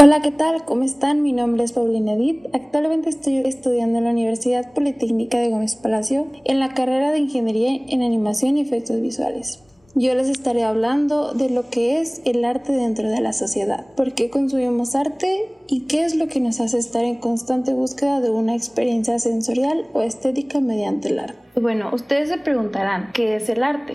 Hola, ¿qué tal? ¿Cómo están? Mi nombre es Paulina Edith. Actualmente estoy estudiando en la Universidad Politécnica de Gómez Palacio en la carrera de Ingeniería en Animación y Efectos Visuales. Yo les estaré hablando de lo que es el arte dentro de la sociedad, por qué consumimos arte y qué es lo que nos hace estar en constante búsqueda de una experiencia sensorial o estética mediante el arte. Bueno, ustedes se preguntarán, ¿qué es el arte?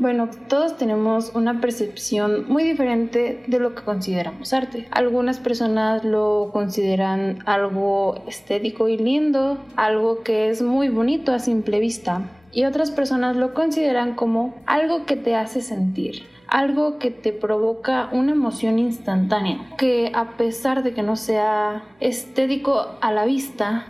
Bueno, todos tenemos una percepción muy diferente de lo que consideramos arte. Algunas personas lo consideran algo estético y lindo, algo que es muy bonito a simple vista. Y otras personas lo consideran como algo que te hace sentir, algo que te provoca una emoción instantánea, que a pesar de que no sea estético a la vista,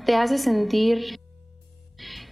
te hace sentir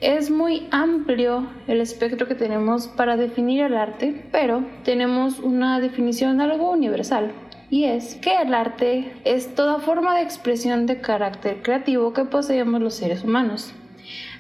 es muy amplio el espectro que tenemos para definir el arte, pero tenemos una definición algo universal. Y es que el arte es toda forma de expresión de carácter creativo que poseemos los seres humanos.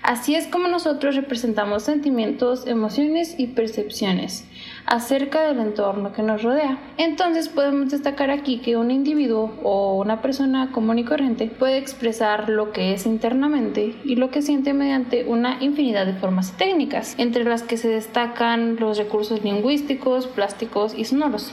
Así es como nosotros representamos sentimientos, emociones y percepciones acerca del entorno que nos rodea. Entonces podemos destacar aquí que un individuo o una persona común y corriente puede expresar lo que es internamente y lo que siente mediante una infinidad de formas técnicas, entre las que se destacan los recursos lingüísticos, plásticos y sonoros.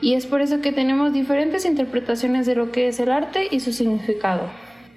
Y es por eso que tenemos diferentes interpretaciones de lo que es el arte y su significado.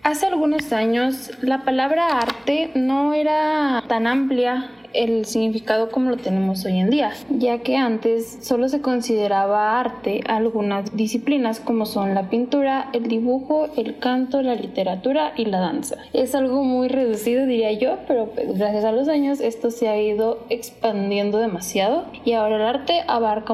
Hace algunos años la palabra arte no era tan amplia el significado como lo tenemos hoy en día, ya que antes solo se consideraba arte algunas disciplinas como son la pintura, el dibujo, el canto, la literatura y la danza. Es algo muy reducido diría yo, pero pues, gracias a los años esto se ha ido expandiendo demasiado y ahora el arte abarca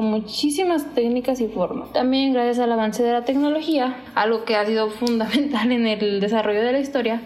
muchísimas técnicas y formas. También gracias al avance de la tecnología, algo que ha sido fundamental en el desarrollo de la historia,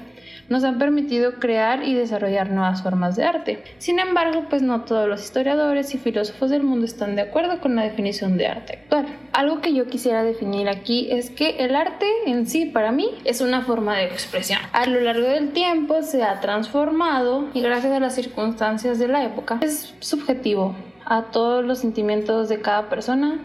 nos han permitido crear y desarrollar nuevas formas de arte. Sin embargo, pues no todos los historiadores y filósofos del mundo están de acuerdo con la definición de arte actual. Algo que yo quisiera definir aquí es que el arte en sí para mí es una forma de expresión. A lo largo del tiempo se ha transformado y gracias a las circunstancias de la época es subjetivo a todos los sentimientos de cada persona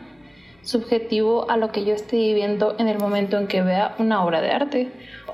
subjetivo a lo que yo esté viviendo en el momento en que vea una obra de arte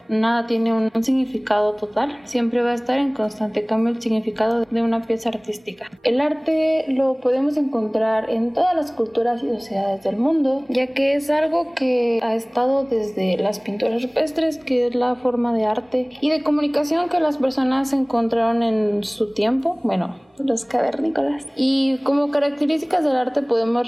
nada tiene un, significado total, siempre va a estar en constante cambio el significado de una pieza artística. El arte lo podemos encontrar en todas las culturas y sociedades del mundo, ya que es algo que ha estado desde las pinturas rupestres, que es la forma de arte y de comunicación que las personas encontraron en su tiempo, bueno, los cavernícolas. Y como características del arte podemos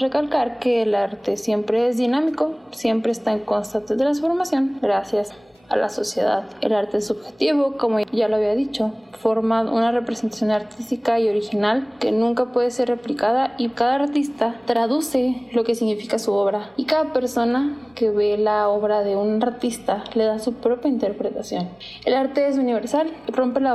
recalcar que el arte siempre es dinámico, siempre está en constante transformación, gracias a la sociedad. El arte subjetivo, como ya lo había dicho, forma una representación artística y original que nunca puede ser replicada y cada artista traduce lo que significa su obra y cada persona que ve la obra de un artista le da su propia interpretación. El arte es universal, rompe la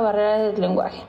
barrera del lenguaje.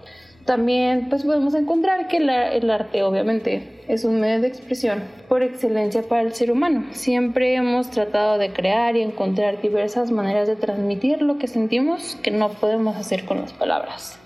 También pues podemos encontrar que el arte obviamente es un medio de expresión por excelencia para el ser humano. Siempre hemos tratado de crear y encontrar diversas maneras de transmitir lo que sentimos que no podemos hacer con las palabras.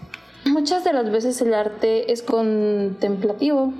Muchas de las veces el arte es contemplativo,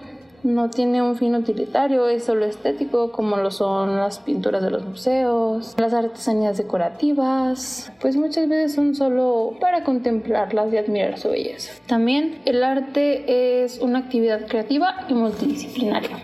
no tiene un fin utilitario, es solo estético, como lo son las pinturas de los museos, las artesanías decorativas, pues muchas veces son solo para contemplarlas y admirar su belleza. También el arte es una actividad creativa y multidisciplinaria.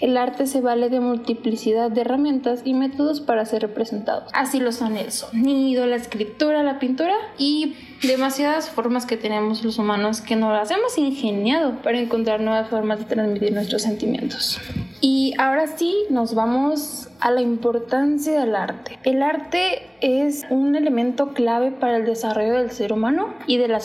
El arte se vale de multiplicidad de herramientas y métodos para ser representado. Así lo son el sonido, la escritura, la pintura y demasiadas formas que tenemos los humanos que nos las hemos ingeniado para encontrar nuevas formas de transmitir nuestros sentimientos. Y ahora sí, nos vamos a la importancia del arte. El arte es un elemento clave para el desarrollo del ser humano y de las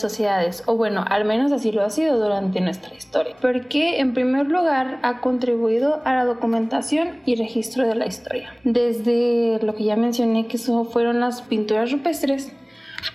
sociedades, o bueno, al menos así lo ha sido durante nuestra historia, porque en primer lugar ha contribuido a la documentación y registro de la historia. Desde lo que ya mencioné que fueron las pinturas rupestres,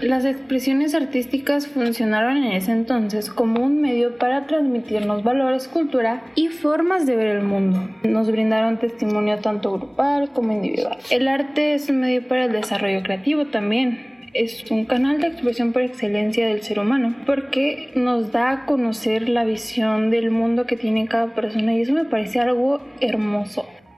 las expresiones artísticas funcionaron en ese entonces como un medio para transmitirnos valores, cultura y formas de ver el mundo. Nos brindaron testimonio tanto grupal como individual. El arte es un medio para el desarrollo creativo también es un canal de expresión por excelencia del ser humano porque nos da a conocer la visión del mundo que tiene cada persona y eso me parece algo hermoso.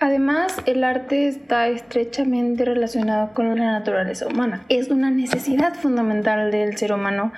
Además, el arte está estrechamente relacionado con la naturaleza humana. Es una necesidad fundamental del ser humano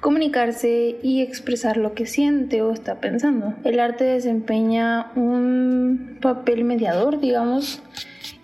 comunicarse y expresar lo que siente o está pensando. El arte desempeña un papel mediador, digamos,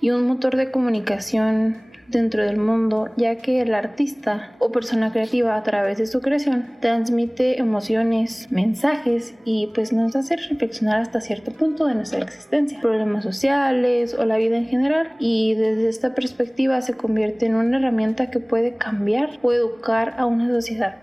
y un motor de comunicación dentro del mundo, ya que el artista o persona creativa a través de su creación transmite emociones, mensajes y pues nos hace reflexionar hasta cierto punto de nuestra existencia, problemas sociales o la vida en general y desde esta perspectiva se convierte en una herramienta que puede cambiar o educar a una sociedad.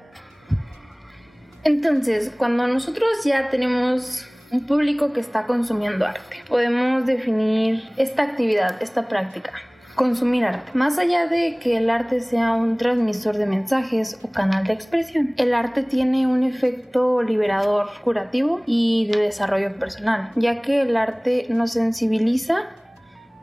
Entonces, cuando nosotros ya tenemos un público que está consumiendo arte, podemos definir esta actividad, esta práctica Consumir arte. Más allá de que el arte sea un transmisor de mensajes o canal de expresión, el arte tiene un efecto liberador, curativo y de desarrollo personal, ya que el arte nos sensibiliza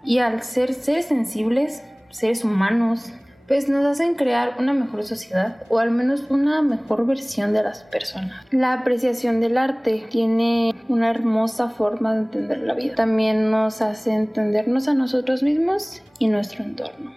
y al ser seres sensibles, seres humanos, pues nos hacen crear una mejor sociedad o al menos una mejor versión de las personas. La apreciación del arte tiene una hermosa forma de entender la vida. También nos hace entendernos a nosotros mismos y nuestro entorno.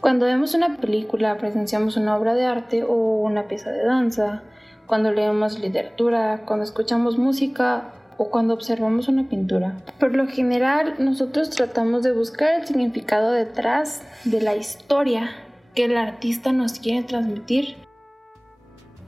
Cuando vemos una película, presenciamos una obra de arte o una pieza de danza, cuando leemos literatura, cuando escuchamos música o cuando observamos una pintura. Por lo general, nosotros tratamos de buscar el significado detrás de la historia que el artista nos quiere transmitir.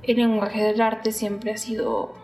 El lenguaje del arte siempre ha sido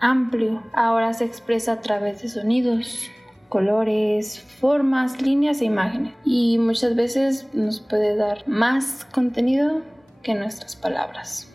amplio, ahora se expresa a través de sonidos, colores, formas, líneas e imágenes. Y muchas veces nos puede dar más contenido que nuestras palabras.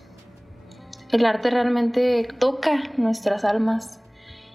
El arte realmente toca nuestras almas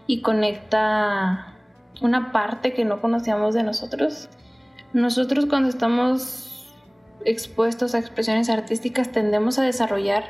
y conecta una parte que no conocíamos de nosotros. Nosotros cuando estamos expuestos a expresiones artísticas tendemos a desarrollar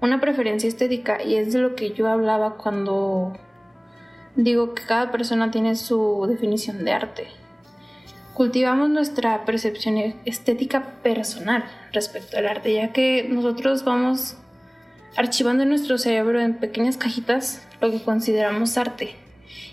una preferencia estética y es de lo que yo hablaba cuando digo que cada persona tiene su definición de arte. Cultivamos nuestra percepción estética personal respecto al arte, ya que nosotros vamos archivando nuestro cerebro en pequeñas cajitas lo que consideramos arte.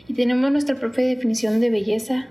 Y tenemos nuestra propia definición de belleza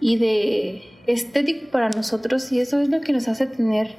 y de estético para nosotros y eso es lo que nos hace tener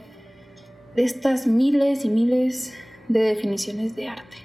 estas miles y miles de definiciones de arte.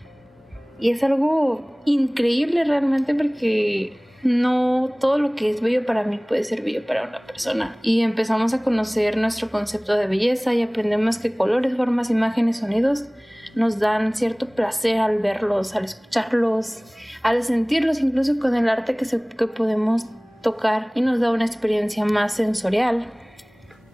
Y es algo increíble realmente porque no todo lo que es bello para mí puede ser bello para una persona. Y empezamos a conocer nuestro concepto de belleza y aprendemos que colores, formas, imágenes, sonidos nos dan cierto placer al verlos, al escucharlos, al sentirlos, incluso con el arte que, que podemos tocar y nos da una experiencia más sensorial.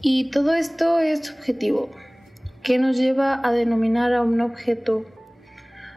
Y todo esto es subjetivo, que nos lleva a denominar a un objeto,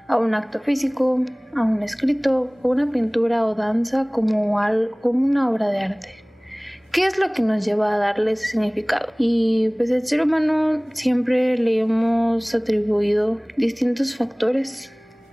a un acto físico, a un escrito, una pintura o danza como, como una obra de arte. ¿Qué es lo que nos lleva a darle ese significado? Y pues el ser humano siempre le hemos atribuido distintos factores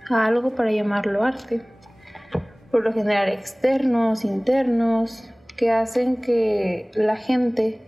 a algo para llamarlo arte. Por lo general externos, internos, que hacen que la gente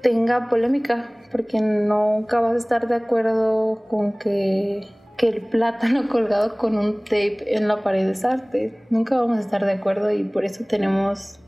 tenga polémica, porque nunca vas a estar de acuerdo con que, que el plátano colgado con un tape en la pared es arte. Nunca vamos a estar de acuerdo y por eso tenemos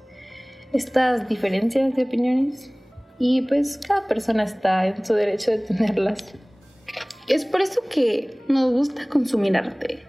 estas diferencias de opiniones y pues cada persona está en su derecho de tenerlas. Es por eso que nos gusta consumir arte.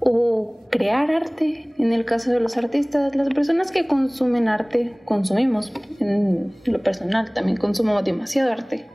o crear arte. En el caso de los artistas, las personas que consumen arte, consumimos, en lo personal también consumo demasiado arte.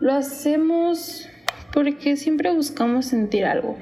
Lo hacemos porque siempre buscamos sentir algo.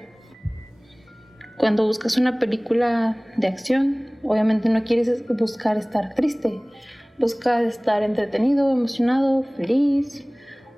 Cuando buscas una película de acción, obviamente no quieres buscar estar triste, buscas estar entretenido, emocionado, feliz,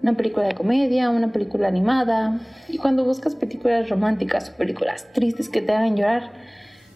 una película de comedia, una película animada. Y cuando buscas películas románticas o películas tristes que te hagan llorar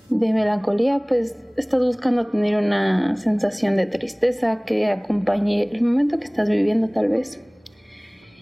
de melancolía, pues estás buscando tener una sensación de tristeza que acompañe el momento que estás viviendo tal vez.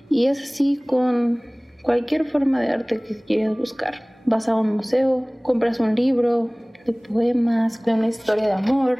Y es así con cualquier forma de arte que quieras buscar. Vas a un museo, compras un libro de poemas, de una historia de amor,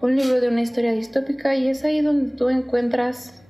un libro de una historia distópica y es ahí donde tú encuentras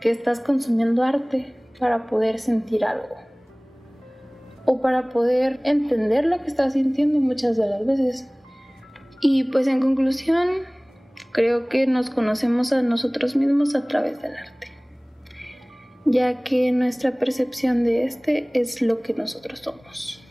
que estás consumiendo arte para poder sentir algo o para poder entender lo que estás sintiendo muchas de las veces. Y pues en conclusión, creo que nos conocemos a nosotros mismos a través del arte, ya que nuestra percepción de este es lo que nosotros somos.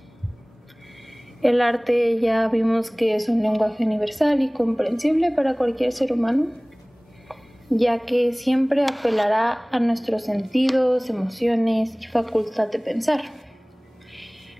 El arte ya vimos que es un lenguaje universal y comprensible para cualquier ser humano ya que siempre apelará a nuestros sentidos, emociones y facultad de pensar.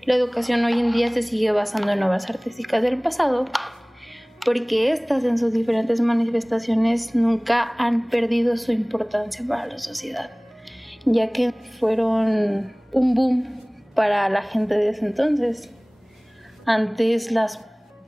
La educación hoy en día se sigue basando en obras artísticas del pasado, porque estas en sus diferentes manifestaciones nunca han perdido su importancia para la sociedad, ya que fueron un boom para la gente de ese entonces. Antes las,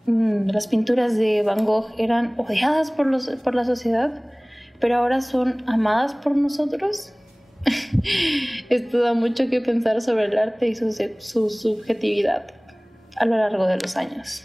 mm, las pinturas de Van Gogh eran odiadas por, los, por la sociedad, pero ahora son amadas por nosotros. Esto da mucho que pensar sobre el arte y su, su subjetividad a lo largo de los años.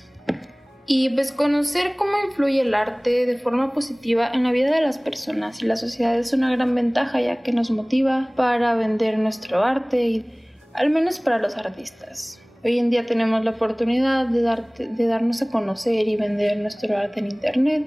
Y pues conocer cómo influye el arte de forma positiva en la vida de las personas y la sociedad es una gran ventaja ya que nos motiva para vender nuestro arte y al menos para los artistas. Hoy en día tenemos la oportunidad de, de darnos a conocer y vender nuestro arte en internet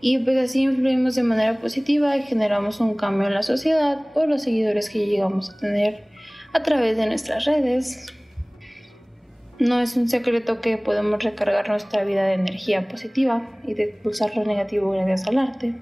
y pues así influimos de manera positiva y generamos un cambio en la sociedad o los seguidores que llegamos a tener a través de nuestras redes. No es un secreto que podemos recargar nuestra vida de energía positiva y de expulsar lo negativo gracias al arte.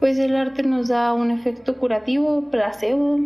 Pues el arte nos da un efecto curativo, placebo,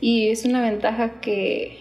y es una ventaja que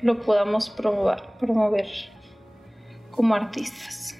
lo podamos promover, promover como artistas.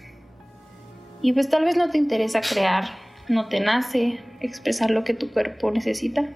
Y pues tal vez no te interesa crear, no te nace expresar lo que tu cuerpo necesita,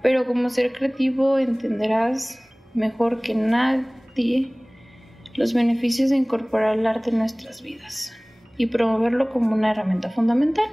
pero como ser creativo entenderás mejor que nadie los beneficios de incorporar el arte en nuestras vidas y promoverlo como una herramienta fundamental.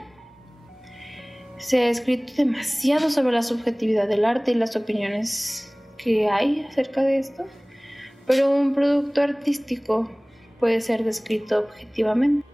Se ha escrito demasiado sobre la subjetividad del arte y las opiniones que hay acerca de esto, pero un producto artístico puede ser descrito objetivamente.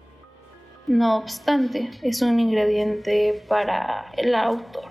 No obstante, es un ingrediente para el autor.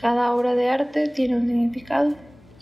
Cada obra de arte tiene un significado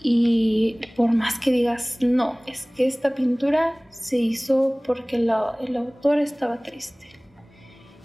y por más que digas, no, es que esta pintura se hizo porque el autor estaba triste.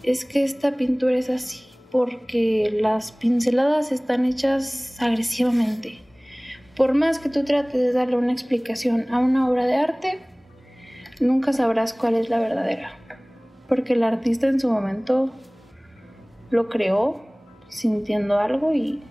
Es que esta pintura es así porque las pinceladas están hechas agresivamente. Por más que tú trates de darle una explicación a una obra de arte, nunca sabrás cuál es la verdadera porque el artista en su momento lo creó sintiendo algo y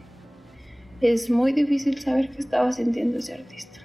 es muy difícil saber qué estaba sintiendo ese artista.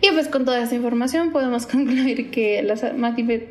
Y pues con toda esta información podemos concluir que las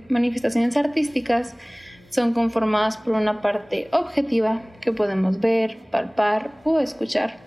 manifestaciones artísticas son conformadas por una parte objetiva que podemos ver, palpar o escuchar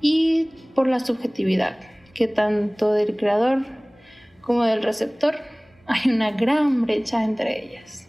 y por la subjetividad que tanto del creador como del receptor hay una gran brecha entre ellas.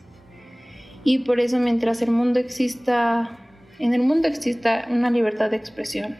Y por eso mientras el mundo exista, en el mundo exista una libertad de expresión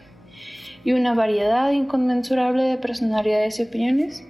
y una variedad inconmensurable de personalidades y opiniones,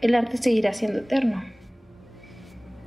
el arte seguirá siendo eterno.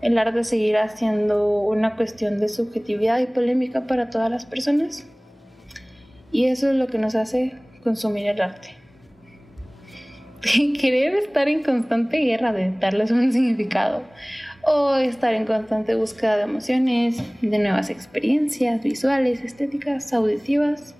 El arte seguirá siendo una cuestión de subjetividad y polémica para todas las personas. Y eso es lo que nos hace consumir el arte. querer estar en constante guerra de darles un significado o estar en constante búsqueda de emociones, de nuevas experiencias visuales, estéticas, auditivas.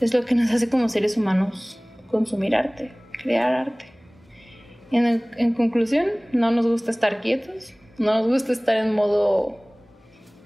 Es lo que nos hace como seres humanos consumir arte, crear arte. En, en conclusión, no nos gusta estar quietos, no nos gusta estar en modo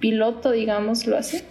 piloto, digámoslo así.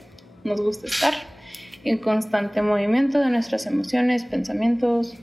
Nos gusta estar en constante movimiento de nuestras emociones, pensamientos,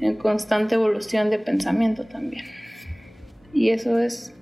en constante evolución de pensamiento también. Y eso es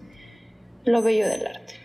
lo bello del arte.